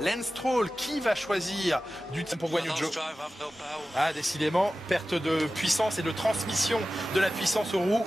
Lance Stroll qui va choisir du pour Guanyujo. Ah, décidément, perte de puissance et de transmission de la puissance aux roues.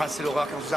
Ah, c'est l'horreur quand vous,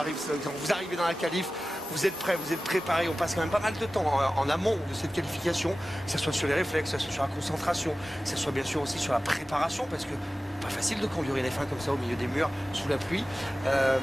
arrivez, dans la qualif, vous êtes prêt, vous êtes préparé. On passe quand même pas mal de temps en, en amont de cette qualification, que ce soit sur les réflexes, que ce soit sur la concentration, que ce soit bien sûr aussi sur la préparation, parce que pas facile de conduire une F1 comme ça au milieu des murs, sous la pluie. Euh,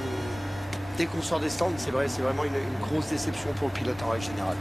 dès qu'on sort des stands, c'est vrai, c'est vraiment une, une grosse déception pour le pilote en règle générale.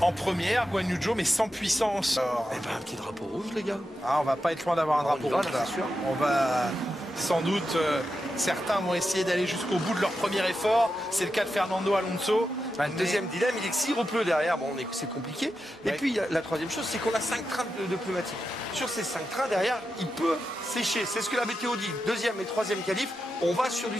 En première, Guanyujo, mais sans puissance. Eh ben, un petit drapeau rouge, les gars. Ah, on va pas être loin d'avoir un drapeau rouge là, sûr. On va sans doute, euh, certains vont essayer d'aller jusqu'au bout de leur premier effort. C'est le cas de Fernando Alonso. Bah, le Mais- deuxième dilemme, il est que s'il repleut derrière, bon, on est- c'est compliqué. Et puis, la troisième chose, c'est qu'on a cinq trains de, de pneumatiques. Sur ces cinq trains, derrière, il peut sécher. C'est ce que la météo dit. Deuxième et troisième qualif, on va sur du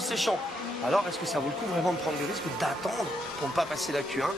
séchant. Alors, est-ce que ça vaut le coup vraiment de prendre le risque d'attendre pour ne pas passer la Q1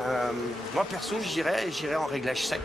Euh, Moi, perso, j'irais j'irais en réglage sec.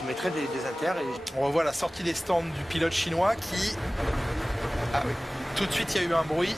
Je mettrais des, des inters et On revoit la sortie des stands du pilote chinois qui... Ah oui, tout de suite il y a eu un bruit.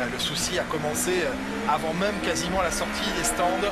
Euh, Le souci a commencé euh, avant même quasiment la sortie des stands.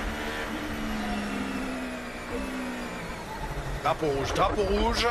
Drapeau rouge, drapeau rouge.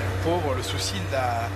Le pauvre, le souci l'a-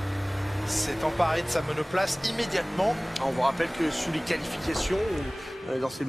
s'est emparé de sa monoplace immédiatement. on vous rappelle que sous les qualifications, euh, dans ces